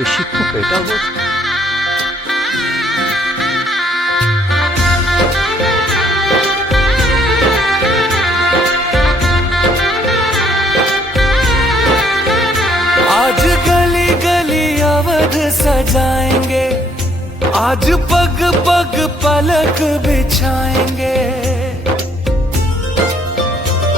এই শিক্ষক এটা হলো आज गली गली अवध सजाएंगे आज पग पग पलक बिछाएंगे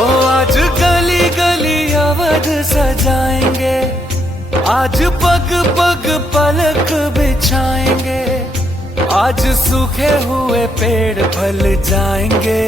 ओ आज गली गली अवध सजाएंगे आज पग पग पलक बिछाएँगे, आज सूखे हुए पेड़ फल जाएँगे।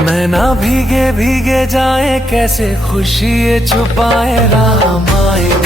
मैं ना भीगे भीगे जाए, कैसे खुशी छुपाए, राम आएँगे।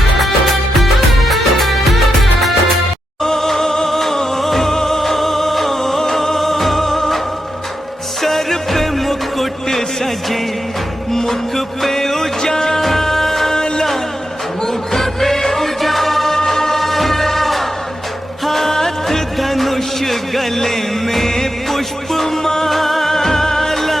धनुष गले में पुष्प माला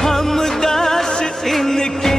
हम दास इनके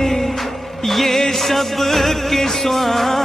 ये सब के स्वामी।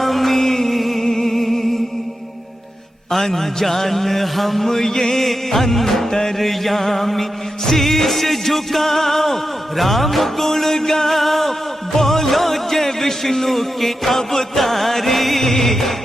अनजान हम ये अंतर्यामी। शीश झुकाओ, राम गुण गाओ, बोलो जय विष्णु के अवतारी।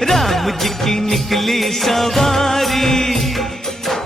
राम जी की निकली सवारी,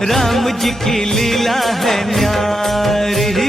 राम जी की लीला है न्यारी।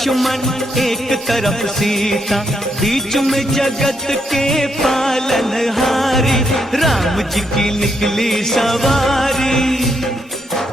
लक्ष्मण एक तरफ़ सीता, बीच में जगत के पालन हारी। राम जी की निकली सवारी,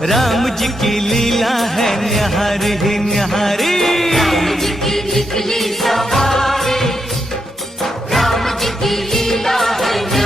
राम जी की लीला है राम जी की निकली सवारी, राम जी की लीला है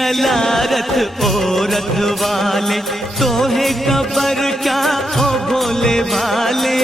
रथ ओ रथ वाले तोहे कबर क्या हो भोले भाले?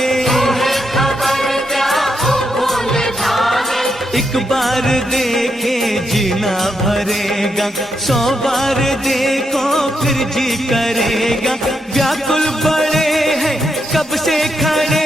एक बार देखे जीना भरेगा सौ बार देखो फिर जी करेगा। व्याकुल बड़े हैं कब से खड़े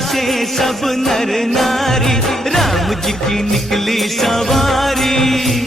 प्यासे सब नर नारी, राम जी की निकली सवारी।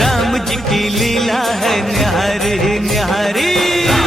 राम जी की लीला है न्यारी न्यारी।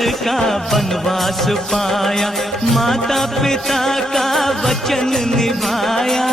का वनवास पाया माता पिता का वचन निभाया।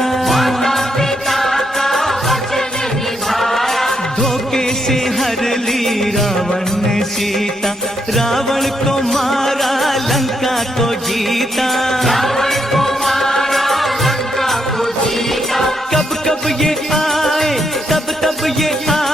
धोखे से हर ली रावण ने सीता, रावण को मारा, लंका को जीता। रावण को मारा लंका को जीता कब कब ये आए तब तब ये आए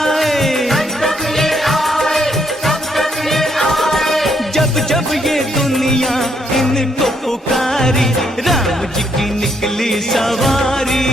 जब ये दुनिया इनको पुकारी। राम जी की निकली सवारी।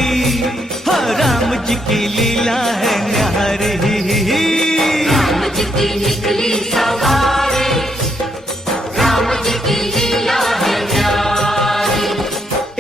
हाँ राम जी की लीला है न्यारी राम जी की निकली सवारी। राम जी की लीला है न्यारी।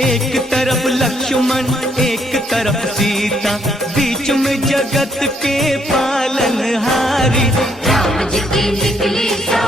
एक तरफ़ लक्ष्मण एक तरफ़ सीता। बीच में जगत के पालनहारी। राम जी की निकली सवारी।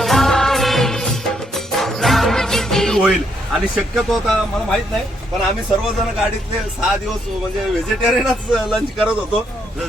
होईल. आणि शक्यतो आता मला माहीत नाही पण आम्ही सर्वजण गाडीतले सहा दिवस म्हणजे व्हेजिटेरियनच लंच करत होतो.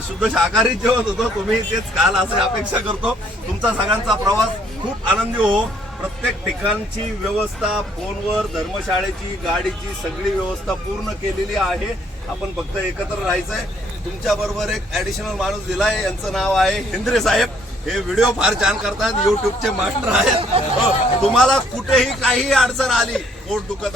शुद्ध शाकाहारी जेवत होतो. तुम्ही तेच खाल असं अपेक्षा करतो. तुमचा सगळ्यांचा प्रवास खूप आनंदी हो. प्रत्येक ठिकाणची व्यवस्था फोनवर धर्मशाळेची गाडीची सगळी व्यवस्था पूर्ण केलेली आहे. आपण फक्त एकत्र राहायचंय. तुमच्या बरोबर एक ऍडिशनल माणूस दिलाय. यांचं नाव आहे हेंद्रे साहेब. हे व्हिडिओ फार छान करतात. युट्यूबचे मास्टर आहेत. हो, तुम्हाला कुठेही काही अडचण आली पोट दुखत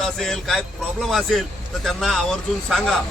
असेल काय प्रॉब्लेम असेल तर त्यांना आवर्जून सांगा.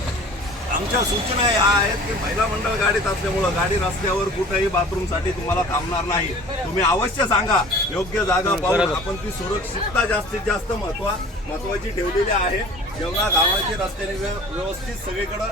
आमच्या सूचना या आहेत की महिला मंडळ गाडीत असल्यामुळं गाडी रस्त्यावर कुठेही बाथरूमसाठी तुम्हाला थांबणार नाही. तुम्ही अवश्य सांगा. योग्य जागा पाहून आपण ती सुरक्षितता जास्तीत जास्त महत्वा महत्वाची ठेवलेली आहे. जेवणा गावाची रस्त्याने व्य- व्यवस्थित सगळीकडं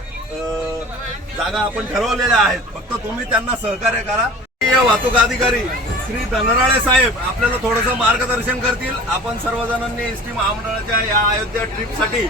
जागा आपण ठरवलेल्या आहेत. फक्त तुम्ही त्यांना सहकार्य करा. राष्ट्रीय वाहतूक अधिकारी श्री धनराळे साहेब आपल्याला थोडंसं मार्गदर्शन करतील. आपण सर्वजणांनी एस टी महामंडळाच्या या अयोध्या ट्रिपसाठी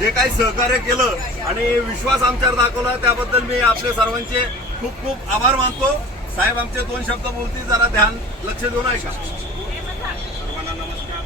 जे काही सहकार्य केलं आणि विश्वास आमच्यावर दाखवला त्याबद्दल मी आपले सर्वांचे खूप खूप आभार मानतो. साहेब आमचे दोन शब्द बोलतील जरा ध्यान लक्ष देऊन ऐका. सर्वांना नमस्कार.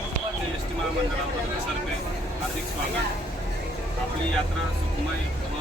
एस टी महामंडळातर्फे हार्दिक स्वागत. आपली यात्रा सुखमय व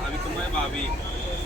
भाविकमय व्हावी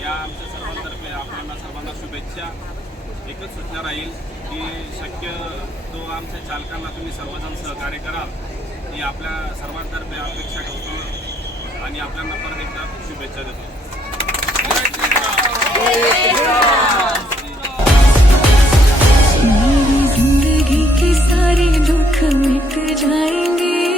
या आमच्या सर्वांतर्फे आपल्याला सर्वांना शुभेच्छा. एकच सूचना राहील की शक्य तो आमच्या चालकांना तुम्ही सर्वजण सहकार्य कराल. ही आपल्या सर्वांतर्फे अपेक्षा ठेवतो आणि आपल्याला परत एकदा शुभेच्छा देतो.